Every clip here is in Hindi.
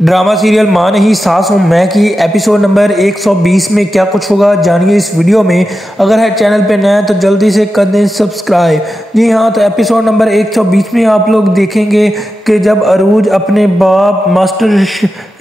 ड्रामा सीरियल माँ नहीं, सास हूँ मैं की। एपिसोड नंबर 120 में क्या कुछ होगा जानिए इस वीडियो में। अगर है चैनल पे नया तो जल्दी से कर दें सब्सक्राइब। जी हाँ तो एपिसोड नंबर 120 में आप लोग देखेंगे कि जब अरूज अपने बाप मास्टर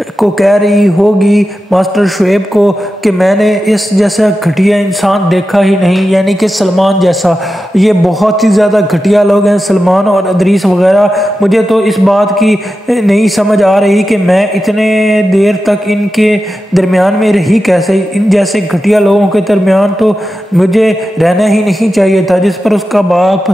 को कह रही होगी मास्टर शुएब को कि मैंने इस जैसा घटिया इंसान देखा ही नहीं, यानी कि सलमान जैसा। ये बहुत ही ज़्यादा घटिया लोग हैं, सलमान और अदरीस वगैरह। मुझे तो इस बात की नहीं समझ आ रही कि मैं इतने देर तक इनके दरमियान में रही कैसे? इन जैसे घटिया लोगों के दरमियान तो मुझे रहना ही नहीं चाहिए था, जिस पर उसका बाप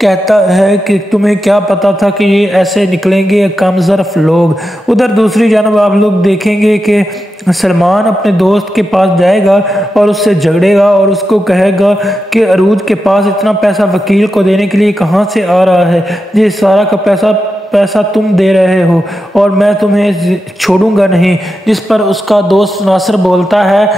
कहता है कि तुम्हें क्या पता था कि ये ऐसे निकलेंगे कम ज़रफ लोग। उधर दूसरी जानब आप लोग देखेंगे कि सलमान अपने दोस्त के पास जाएगा और उससे झगड़ेगा और उसको कहेगा कि अरूज के पास इतना पैसा वकील को देने के लिए कहाँ से आ रहा है? ये सारा का पैसा पैसा तुम दे रहे हो और मैं तुम्हें छोड़ूँगा नहीं। जिस पर उसका दोस्त नासर बोलता है,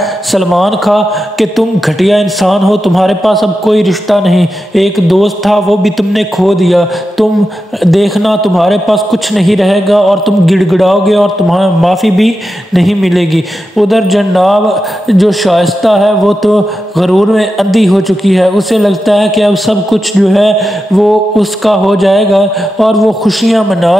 सलमान खा, कि तुम घटिया इंसान हो, तुम्हारे पास अब कोई रिश्ता नहीं। एक दोस्त था, वो भी तुमने खो दिया। तुम देखना, तुम्हारे पास कुछ नहीं रहेगा और तुम गिड़गिड़ाओगे और तुम्हारा माफ़ी भी नहीं मिलेगी। उधर जनाब जो शाइस्ता है, वो तो गरूर में अंधी हो चुकी है। उसे लगता है कि अब सब कुछ जो है, वो उसका हो जाएगा और वो खुशियाँ खुशियाँ मना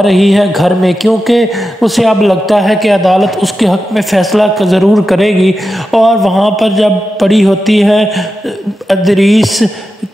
रही है घर में, क्योंकि उसे अब लगता है कि अदालत उसके हक में फ़ैसला ज़रूर करेगी। और वहाँ पर जब पड़ी होती है अदरीस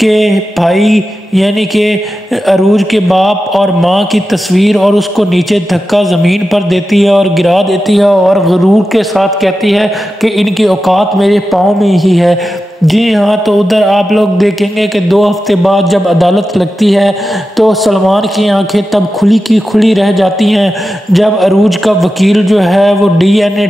के भाई, यानी कि अरूज के बाप और माँ की तस्वीर और उसको नीचे धक्का ज़मीन पर देती है और गिरा देती है और गरूर के साथ कहती है कि इनकी औकात मेरे पाँव में ही है। जी हाँ तो उधर आप लोग देखेंगे कि दो हफ़्ते बाद जब अदालत लगती है तो सलमान की आँखें तब खुली की खुली रह जाती हैं। जब अरूज का वकील जो है, वो डीएनए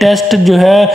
टेस्ट जो है,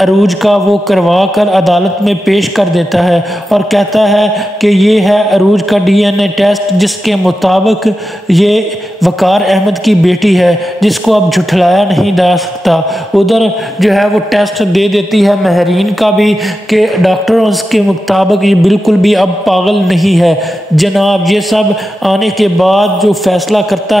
अरूज का वो करवा कर अदालत में पेश कर देता है और कहता है कि ये है अरूज का डीएनए टेस्ट जिसके मुताबिक ये वकार अहमद की बेटी है, जिसको अब झुठलाया नहीं जा सकता। उधर जो है वो टेस्ट दे देती है महरीन का भी कि डॉक्टर उसके मुताबिक ये बिल्कुल भी अब पागल नहीं है। जनाब, ये सब आने के बाद जो फैसला करता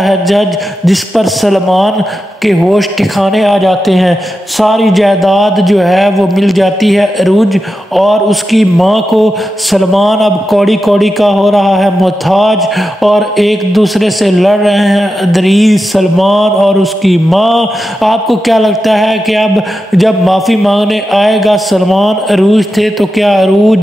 है जज, जिस पर सलमान के होश ठिकाने आ जाते हैं। सारी जायदाद जो है वो मिल जाती है अरूज और उसकी माँ को सलमान अब कौड़ी कौड़ी का हो रहा है मोहताज और एक दूसरे से लड़ रहे हैं अदरीस सलमान और उसकी माँ। आपको क्या लगता है कि अब जब माफ़ी मांगने आएगा सलमान अरूज थे तो क्या अरूज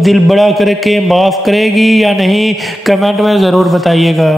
दिल बड़ा करके माफ़ करेगी या नहीं? कमेंट में ज़रूर बताइएगा।